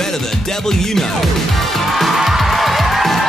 better the devil you know.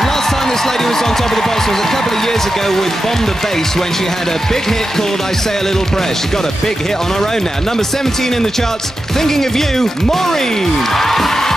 Last time this lady was on top of the pops was a couple of years ago with Bomb the Bass when she had a big hit called I Say a Little Prayer. She's got a big hit on her own now. Number 17 in the charts, Thinking of You, Maureen.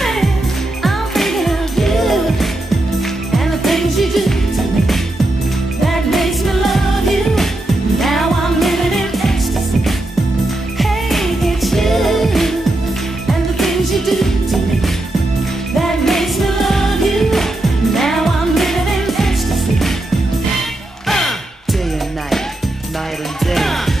Night, and day.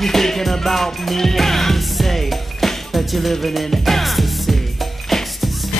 You're thinking about me and you say that you're living in ecstasy. Ecstasy.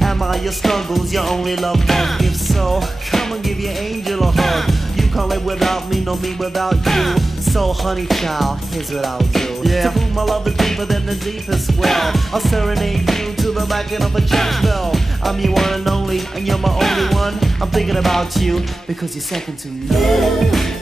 Am I your struggles, your only love bug? If so, come and give your angel a hug. You can't live without me, no me without you. So, honey child, here's what I'll do. Yeah. To prove my love is deeper than the deepest well, I'll serenade you to the backing of a church bell. I'm your one and only, and you're my only one. I'm thinking about you because you're second to none.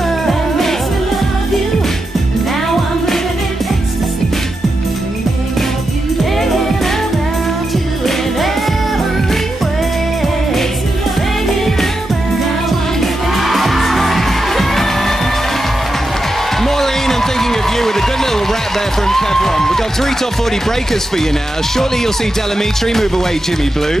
There from Kevlon. We've got three top 40 breakers for you now. Shortly you'll see Del Amitri move away Jimmy Blue.